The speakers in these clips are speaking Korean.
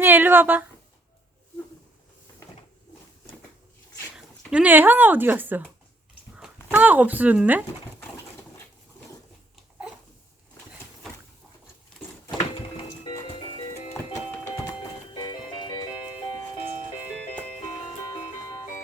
윤희 일로 와봐. 윤희 형아 어디 갔어? 형아가 없어졌네?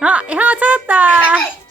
아, 형아 찾았다.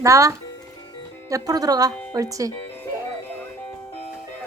나와. 옆으로 들어가. 옳지.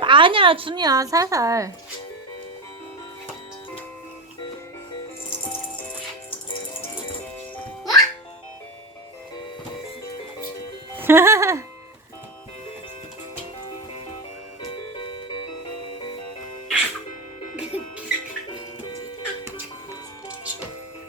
아니야, 준이야, 살살.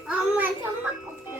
엄마 손막 없어.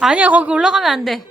아니야, 거기 올라가면 안 돼.